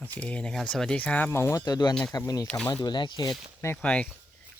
โอเคนะครับ สวัสดีครับหมอวัวตัวด่วนนะครับวันนี้คำว่าดูแลเคสแม่ควาย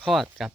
คลอดกับ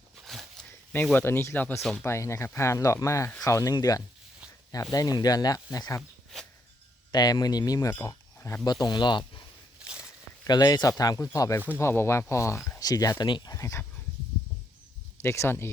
แม่วัวตัวนี้ที่เราผสมไปนะครับผ่านหลอดมาเขาหนึ่งเดือนนะครับได้หนึ่งเดือนแล้วนะครับ แต่มือนี้มีเหมือกออกนะครับบ่ตรงรอบ ก็เลยสอบถามคุณพ่อไปคุณพ่อบอกว่าพ่อฉีดยาตัวนี้นะครับเด็กซ่อนเอ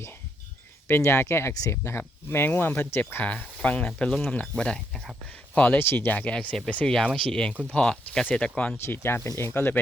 เป็นยาแก้อักเสบนะครับ แมงว่าเพิ่นเจ็บขาฟังนั้นเป็นลดน้ำหนักบ่ได้นะครับพ่อเลยฉีดยาแก้อักเสบไปซื้อยามาฉีดเอง คุณพ่อเกษตรกรฉีดยาเป็นเองก็เลยไป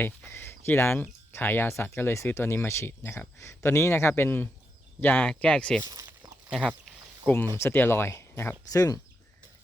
ที่ร้านขายยาสัตว์ก็เลยซื้อตัวนี้มาฉีดนะครับ ตัวนี้นะครับเป็นยาแก้อักเสบนะครับ กลุ่มสเตียรอยด์นะครับ ซึ่ง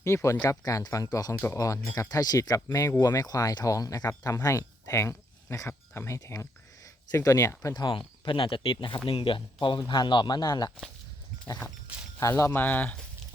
มีผลกับการฟังตัวของตัวอ่อนนะครับ ถ้าฉีดกับแม่วัวแม่ควายท้องนะครับทำให้แท้งนะครับทำให้แท้ง ซึ่งตัวเนี้ยเพื่อนทองเพื่อนอาจจะติดนะครับหนึ่งเดือนพราะว่าเพิ่นผ่านรอบมานานละ นะครับผ่านรอบมา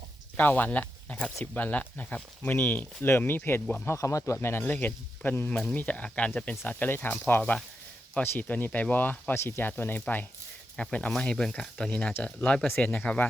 9 วันแล้วนะครับ10 วันแล้วนะครับมื่อนี้เริ่มมีเพจบวมเข้าคำว่าตรวจแม่นั้นเลยเห็นเพิ่นเหมือนมีจากอาการจะเป็นสัตว์ก็เลยถามพอว่าพอฉีดตัวนี้ไปบ่พอฉีดยาตัวไหนไปนะเพิ่นเอามาให้เบิ่งค่ะ ตัวนี้น่าจะร้อยเปอร์เซ็นต์นะครับว่า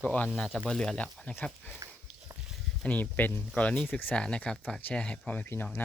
ตัวอ่อนน่าจะบ่เหลือแล้วนะครับ อันนี้เป็นกรณีศึกษานะครับ ฝากแชร์ให้พ่อแม่พี่น้องน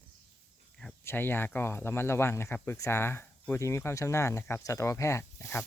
ำนะครับใช้ยาก็ระมัดระวังนะครับ ปรึกษาผู้ที่มีความชำนาญนะครับสัตวแพทย์นะครับ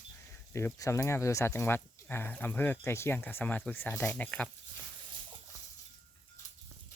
หรือสำนักงานปศุสัตว์จังหวัดออำเภอใกล้เคียงกับสามารถปรึกษาได้นะครับ